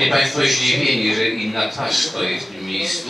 Pewnie Państwo zdziwieni, że inna twarz stoi w tym miejscu,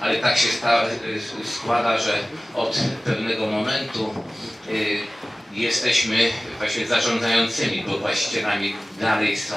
ale tak się sta, składa, że od pewnego momentu y, jesteśmy właśnie zarządzającymi, bo właścicielami dalej są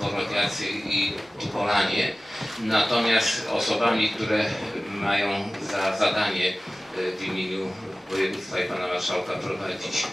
Borowiacy i Tupolanie, natomiast osobami, które mają za zadanie y, w imieniu województwa i pana marszałka prowadzić y,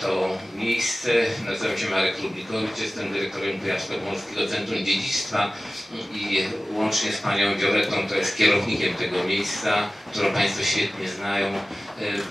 to miejsce. Nazywam się Marek Lubikowicz, jestem dyrektorem Kujawsko-Pomorskiego Centrum Dziedzictwa i łącznie z panią Violetą, to jest kierownikiem tego miejsca, którą państwo świetnie znają, y,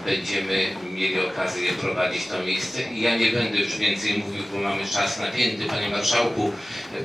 będziemy mieli okazję prowadzić to miejsce. I ja nie będę już więcej mówił, bo mamy czas napięty. Panie Marszałku,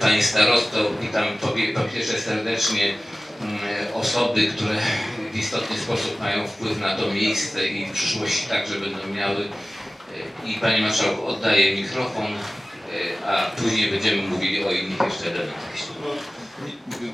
Panie Starosto, witam po pierwsze serdecznie mm, osoby, które w istotny sposób mają wpływ na to miejsce i w przyszłości także będą miały. I Panie Marszałku, oddaję mikrofon, e, a później będziemy mówili o innych jeszcze elementach. No,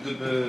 Gdyby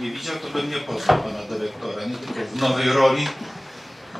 e, nie widział, to bym nie poznał pana dyrektora, nie tylko w nowej roli,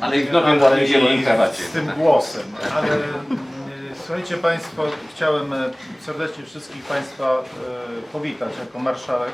Ale i w nowym i zielonym krawacie. z tym głosem. Ale e, słuchajcie Państwo, chciałem serdecznie wszystkich Państwa powitać jako marszałek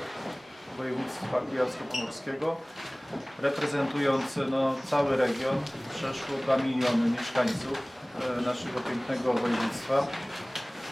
województwa kujawsko-pomorskiego, reprezentujący no, cały region, przeszło 2 miliony mieszkańców e, naszego pięknego województwa.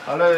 Ale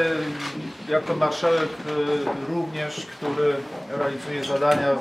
jako marszałek e, również, który realizuje zadania y,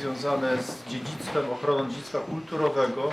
związane z dziedzictwem, ochroną dziedzictwa kulturowego.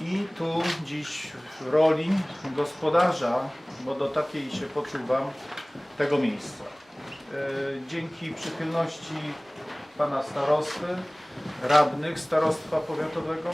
I tu dziś w roli gospodarza, bo do takiej się poczuwam, tego miejsca. Y, Dzięki przychylności pana starosty, radnych starostwa powiatowego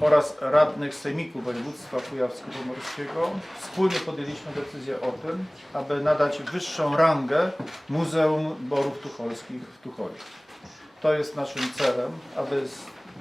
oraz radnych Sejmiku Województwa Kujawsko-Pomorskiego wspólnie podjęliśmy decyzję o tym, aby nadać wyższą rangę Muzeum Borów Tucholskich w Tucholi. To jest naszym celem, aby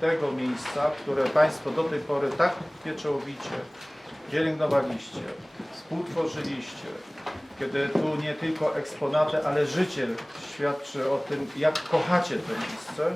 tego miejsca, które Państwo do tej pory tak pieczołowicie pielęgnowaliście, współtworzyliście, kiedy tu nie tylko eksponaty, ale życie świadczy o tym, jak kochacie to miejsce,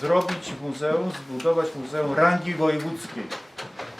zrobić muzeum, zbudować muzeum rangi wojewódzkiej.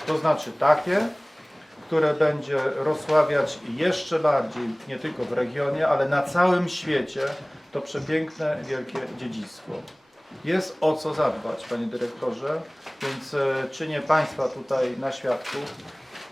To znaczy takie, które będzie rozsławiać jeszcze bardziej, nie tylko w regionie, ale na całym świecie, to przepiękne, wielkie dziedzictwo. Jest o co zadbać, panie dyrektorze, więc e, czynię Państwa tutaj na świadku,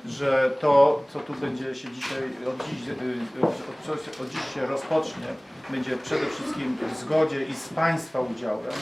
że to, co tu będzie się dzisiaj, od dziś, e, od, od dziś się rozpocznie, będzie przede wszystkim w zgodzie i z Państwa udziałem.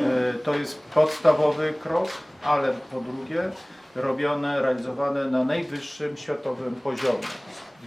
E, To jest podstawowy krok, ale po drugie robione, realizowane na najwyższym światowym poziomie.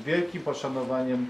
Z wielkim poszanowaniem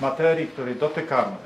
materii, której dotykamy.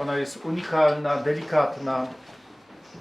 Ona jest unikalna, delikatna.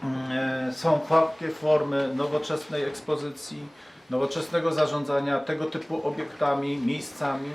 Mm, e, Są takie formy nowoczesnej ekspozycji, nowoczesnego zarządzania tego typu obiektami, miejscami,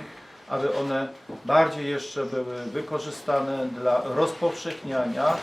aby one bardziej jeszcze były wykorzystane dla rozpowszechniania e,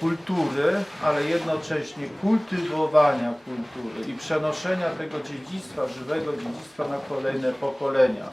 kultury, ale jednocześnie kultywowania kultury i przenoszenia tego dziedzictwa, żywego dziedzictwa na kolejne pokolenia.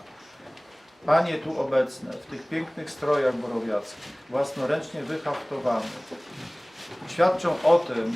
Panie tu obecne, w tych pięknych strojach borowiackich, własnoręcznie wyhaftowanych, świadczą o tym,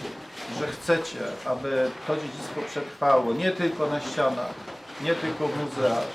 że chcecie, aby to dziedzictwo przetrwało nie tylko na ścianach, nie tylko w muzeach,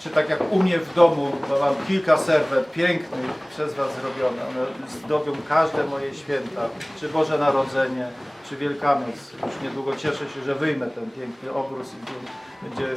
czy tak jak u mnie w domu, bo mam kilka serwet pięknych przez Was zrobione, one zdobią każde moje święta, czy Boże Narodzenie, czy Wielkanoc. Już niedługo cieszę się, że wyjmę ten piękny obrus i będzie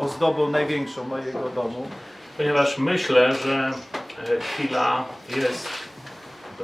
ozdobą największą mojego domu. ponieważ myślę, że e, chwila jest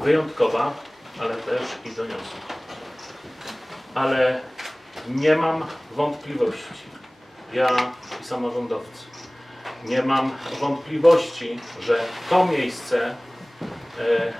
wyjątkowa, ale też i doniosła. Ale nie mam wątpliwości, ja i samorządowcy, nie mam wątpliwości, że to miejsce e,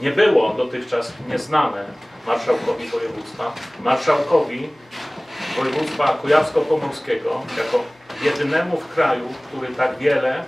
nie było dotychczas nieznane marszałkowi województwa, marszałkowi województwa kujawsko-pomorskiego jako jedynemu w kraju, który tak wiele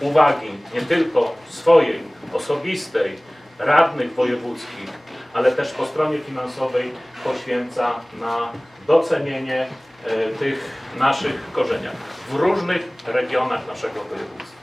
uwagi nie tylko swojej, osobistej, radnych wojewódzkich, ale też po stronie finansowej poświęca na docenienie e, tych naszych korzeniach w różnych regionach naszego województwa.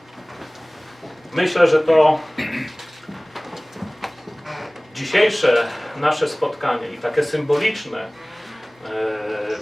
Myślę, że to dzisiejsze nasze spotkanie i takie symboliczne e,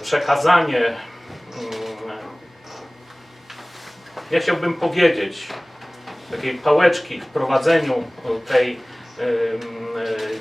przekazanie mm, Ja chciałbym powiedzieć takiej pałeczki w prowadzeniu tej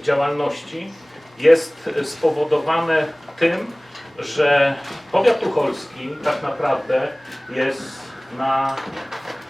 działalności jest spowodowane tym, że powiat tucholski tak naprawdę jest na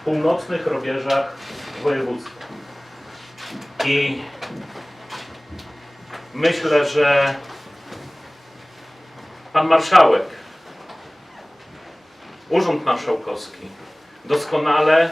północnych rubieżach województwa. I myślę, że pan marszałek, urząd marszałkowski doskonale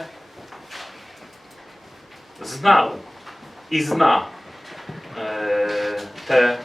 znał i zna e, te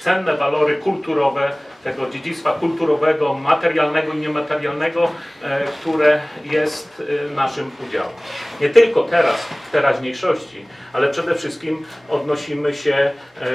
cenne walory kulturowe tego dziedzictwa kulturowego, materialnego i niematerialnego, e, które jest e, naszym udziałem. Nie tylko teraz, w teraźniejszości, ale przede wszystkim odnosimy się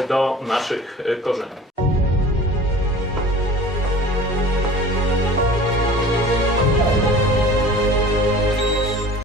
do naszych korzeni.